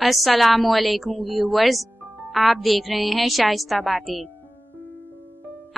असलकुम व्यूवर्स आप देख रहे हैं शाइस्ता बातें।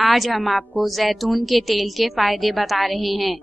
आज हम आपको जैतून के तेल के फ़ायदे बता रहे हैं।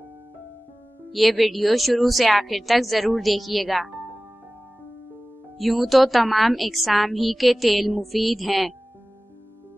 ये वीडियो शुरू से आखिर तक ज़रूर देखिएगा। यूँ तो तमाम इकसाम ही के तेल मुफीद हैं,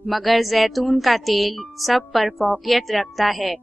मगर जैतून का तेल सब पर फोकियत रखता है।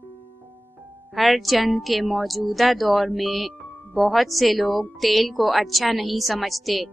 हर चंद के मौजूदा दौर में बहुत से लोग तेल को अच्छा नहीं समझते।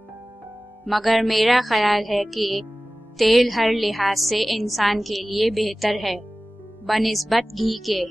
मगर मेरा ख्याल है कि तेल हर लिहाज से इंसान के लिए बेहतर है, बनस्बत घी के।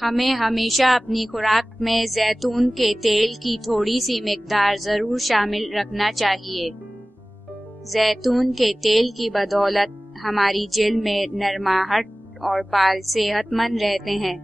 हमें हमेशा अपनी खुराक में जैतून के तेल की थोड़ी सी मकदार ज़रूर शामिल रखना चाहिए। जैतून के तेल की बदौलत हमारी जिल्द में नरमाहट और बाल सेहतमंद रहते हैं।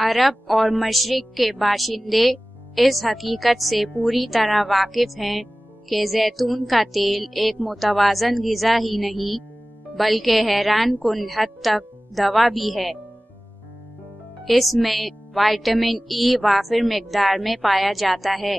अरब और मशरक के बाशिंदे इस हकीकत से पूरी तरह वाकिफ हैं कि जैतून का तेल एक मुतवाजन गिजा ही नहीं, बल्कि हैरान कुन हद तक दवा भी है। इसमें विटामिन ई वाफिर मकदार में पाया जाता है।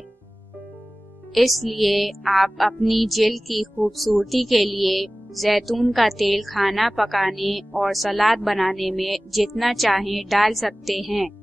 इसलिए आप अपनी जिल की खूबसूरती के लिए जैतून का तेल खाना पकाने और सलाद बनाने में जितना चाहें डाल सकते हैं।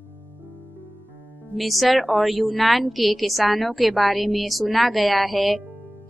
मिस्र और यूनान के किसानों के बारे में सुना गया है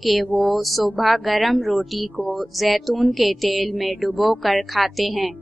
कि वो सुबह गरम रोटी को जैतून के तेल में डुबो कर खाते हैं।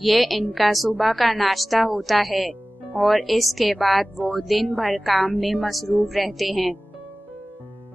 ये इनका सुबह का नाश्ता होता है और इसके बाद वो दिन भर काम में मसरूफ रहते हैं।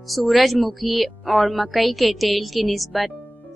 सूरजमुखी और मकई के तेल की निस्बत,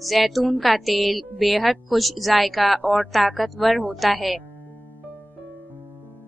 जैतून का तेल बेहद खुश जायका और ताकतवर होता है।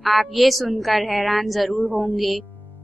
आप ये सुनकर हैरान ज़रूर होंगे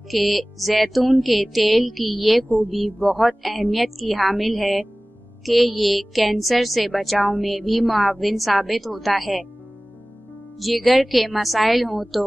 कि जैतून के तेल की ये खूबी बहुत अहमियत की हामिल है कि ये कैंसर से बचाव में भी मुआविन साबित होता है। जिगर के मसाइल हो तो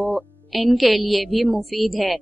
इनके लिए भी मुफीद है।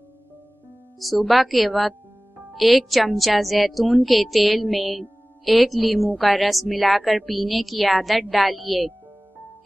सुबह के वक्त एक चमचा जैतून के तेल में एक लीमू का रस मिलाकर पीने की आदत डालिए।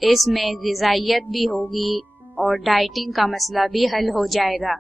इसमें गिजाइत भी होगी और डाइटिंग का मसला भी हल हो जाएगा।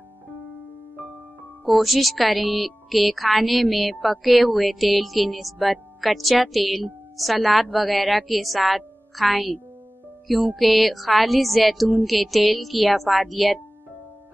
कोशिश करें कि खाने में पके हुए तेल की नस्बत, कच्चा तेल, सलाद वगैरह के साथ खाएँ, क्योंकि खालिश जैतून के तेल की अफादियत,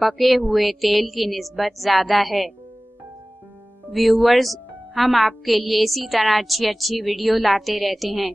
पके हुए तेल की नस्बत ज़्यादा है। व्यूअर्स, हम आपके लिए इसी तरह अच्छी अच्छी वीडियो लाते रहते हैं।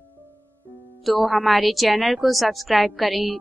तो हमारे चैनल को सब्सक्राइब करें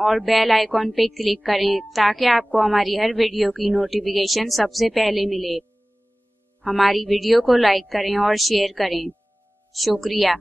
और बेल आइकॉन पे क्लिक करें ताकि आपको हमारी हर वीडियो की नोटिफिकेशन सबसे पहले मिले। हमारी वीडियो को लाइक करें और शेयर करें। शुक्रिया।